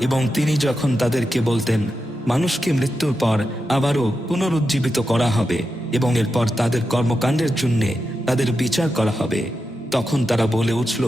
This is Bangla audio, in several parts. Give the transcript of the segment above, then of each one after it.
এবং তিনি যখন তাদেরকে বলতেন, মানুষকে মৃত্যুর পর আবারও পুনরুজ্জীবিত করা হবে এবং এরপর তাদের কর্মকাণ্ডের জন্য তাদের বিচার করা হবে, তখন তারা বলে উঠল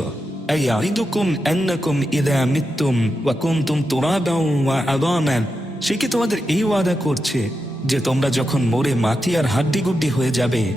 সে কি তোমাদের এই ওয়াদা করছে যে তোমরা যখন মরে মাটি আর হাড্ডি গুড্ডি হয়ে যাবে,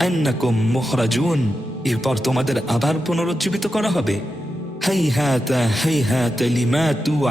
আন্নাকুম মুখরাজুন, এরপর তোমাদের আবার পুনরুজ্জীবিত করা হবে? তু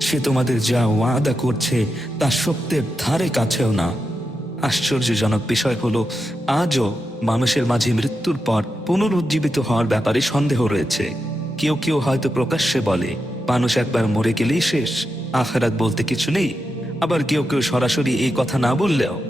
সে তোমাদের যা ওয়াদা করছে, তা সত্যের ধারে কাছেও না। আশ্চর্যজনক বিষয় হলো, আজও মানুষের মাঝে মৃত্যুর পর পুনরুজ্জীবিত হওয়ার ব্যাপারে সন্দেহ রয়েছে। কেউ কেউ হয়তো প্রকাশ্যে বলে, মানুষ একবার মরে গেলেই শেষ, আখেরাত বলতে কিছু নেই। আবার কেউ কেউ সরাসরি এই কথা না বললেও,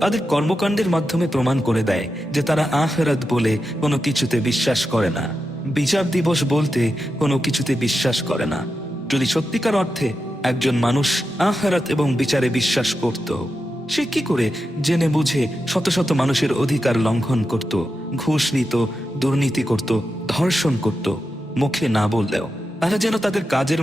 তাদের কর্মকাণ্ডের মাধ্যমে প্রমাণ করে দেয় যে তারা আখেরাত বলে কোনো কিছুতে বিশ্বাস করে না। বিচার দিবস বলতে কোনো কিছুতে বিশ্বাস করে না। যদি সত্যিকার অর্থে একজন মানুষ আহারাত এবং বিচারে বিশ্বাস করত, সে কি করে জেনে বুঝে শত শত মানুষের অধিকার লঙ্ঘন করত, ঘুষ নিত, দুর্নীতি করত, ধর্ষণ করত, মুখে না বললেও? তারা যেন তাদের কাজের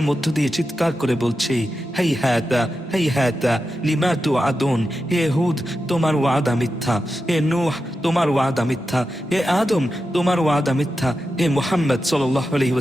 মধ্য দিয়ে চিৎকার করে বলছে, হেই হ্যাতা হেই হ্যাতা লিমা তু আদন, হে হুদ, তোমার ওয়াদা মিথ্যা, হে নোহ, তোমার ওয়াদা মিথ্যা, হে আদম, তোমার ওয়াদা মিথ্যা, হে মোহাম্মদ সাল্লাহ আলহি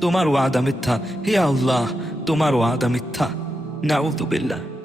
তোমার ওয়াদা মিথ্যা, হে আল্লাহ, তোমার ওয়াদা মিথ্যা। নাউদুবিল্লাহ